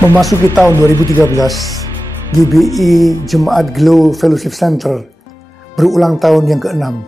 Memasuki tahun 2013, GBI Jemaat Glow Fellowship Center berulang tahun yang ke-6.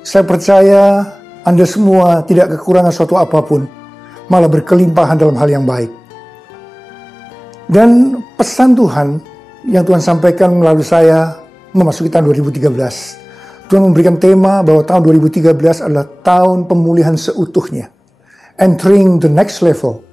Saya percaya Anda semua tidak kekurangan suatu apa pun, malah berkelimpahan dalam hal yang baik. Dan pesan Tuhan yang Tuhan sampaikan melalui saya memasuki tahun 2013. Tuhan memberikan tema bahwa tahun 2013 adalah tahun pemulihan seutuhnya. Entering the next level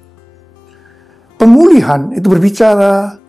Pemulihan itu berbicara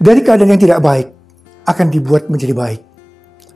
dari keadaan yang tidak baik akan dibuat menjadi baik.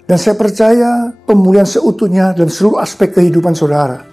Dan saya percaya pemulihan seutuhnya dalam seluruh aspek kehidupan saudara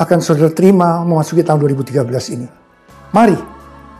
akan saudara terima memasuki tahun 2013 ini. Mari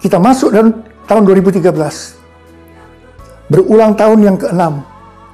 kita masuk dalam tahun 2013. Berulang tahun yang ke-6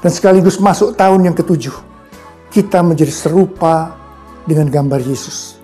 dan sekaligus masuk tahun yang ke-7. Kita menjadi serupa dengan gambar Yesus.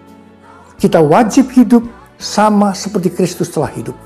Kita wajib hidup sama seperti Kristus telah hidup.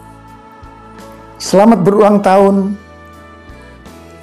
Selamat berulang tahun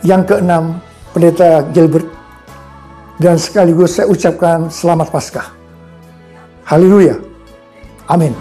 yang keenam Pendeta Gilbert dan sekaligus saya ucapkan selamat Paskah. Haleluya. Amin.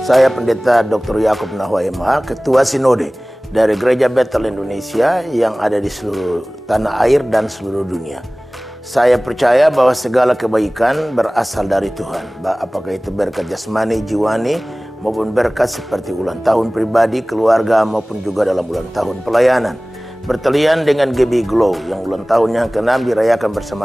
Saya Pendeta Dr. Yakub Nahwaima, Ketua Sinode dari Gereja Bethel Indonesia yang ada di seluruh tanah air dan seluruh dunia. Saya percaya bahwa segala kebaikan berasal dari Tuhan. Apakah itu berkat jasmani, jiwani, maupun berkat seperti ulang tahun pribadi, keluarga, maupun juga dalam ulang tahun pelayanan. Bertelian dengan GB Glow yang ulang tahun yang ke-6 dirayakan bersama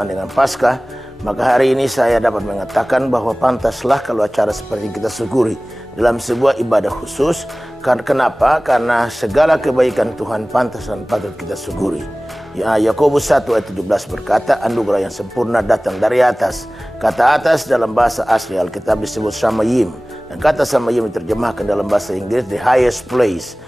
dengan Paskah, maka hari ini saya dapat mengatakan bahwa pantaslah kalau acara seperti kita syukuri dalam sebuah ibadah khusus. Kenapa? Karena segala kebaikan Tuhan pantas dan patut kita syukuri. Ya, Yakobus 1 ayat 17 berkata, anugerah yang sempurna datang dari atas. Kata atas dalam bahasa asli Alkitab disebut samayim. Dan kata samayim diterjemahkan dalam bahasa Inggris the highest place.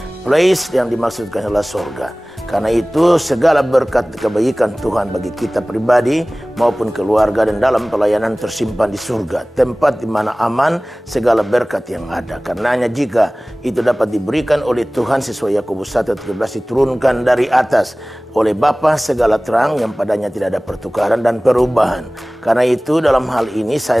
Place yang dimaksudkan adalah sorga. Karena itu segala berkat kebaikan Tuhan bagi kita pribadi maupun keluarga dan dalam pelayanan tersimpan di surga. Tempat di mana aman segala berkat yang ada. Karenanya jika itu dapat diberikan oleh Tuhan sesuai Yakobus 1:13 diturunkan dari atas oleh Bapa segala terang yang padanya tidak ada pertukaran dan perubahan. Karena itu dalam hal ini saya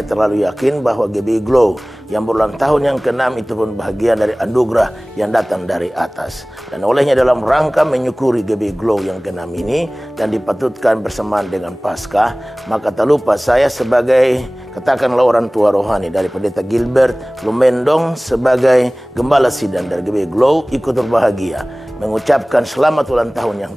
terlalu yakin bahwa GB Glow yang berulang tahun yang keenam itu pun bahagian dari anugerah yang datang dari atas. Dan olehnya dalam rangka menyukuri GB Glow yang keenam ini dan dipatutkan bersamaan dengan Paskah, maka tak lupa saya sebagai katakanlah orang tua rohani dari Pendeta Gilbert Lumendong sebagai gembala sidang dari GB Glow ikut berbahagia mengucapkan selamat ulang tahun yang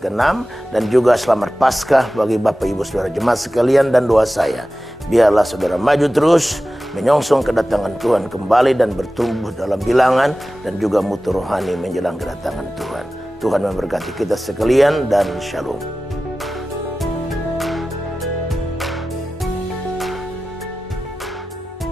keenam dan juga selamat Paskah bagi Bapak Ibu Saudara jemaat sekalian dan doa saya. Biarlah saudara maju terus menyongsong kedatangan Tuhan kembali dan bertumbuh dalam bilangan dan juga mutu rohani menjelang kedatangan Tuhan. Tuhan memberkati kita sekalian dan shalom.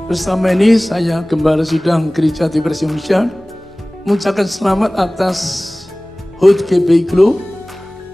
Bersama ini saya Gembala Sidang Gereja Diversi Indonesia mengucapkan selamat atas HUT GB Glow.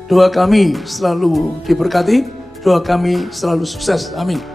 Doa kami selalu diberkati, doa kami selalu sukses. Amin.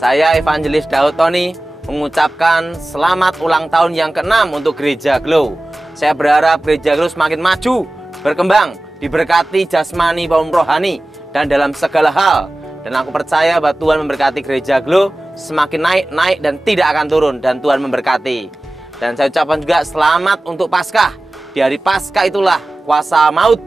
Saya Evangelis Daud Tony mengucapkan selamat ulang tahun yang ke-6 untuk Gereja Glow. Saya berharap Gereja Glow semakin maju, berkembang, diberkati jasmani maupun rohani, dan dalam segala hal. Dan aku percaya bahwa Tuhan memberkati Gereja Glow semakin naik, naik dan tidak akan turun dan Tuhan memberkati. Dan saya ucapkan juga selamat untuk Paskah. Di hari Paskah itulah kuasa maut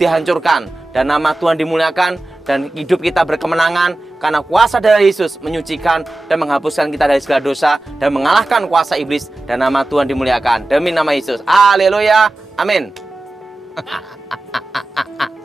dihancurkan dan nama Tuhan dimuliakan dan hidup kita berkemenangan karena kuasa dari Yesus menyucikan dan menghapuskan kita dari segala dosa dan mengalahkan kuasa iblis dan nama Tuhan dimuliakan demi nama Yesus. Haleluya. Amin.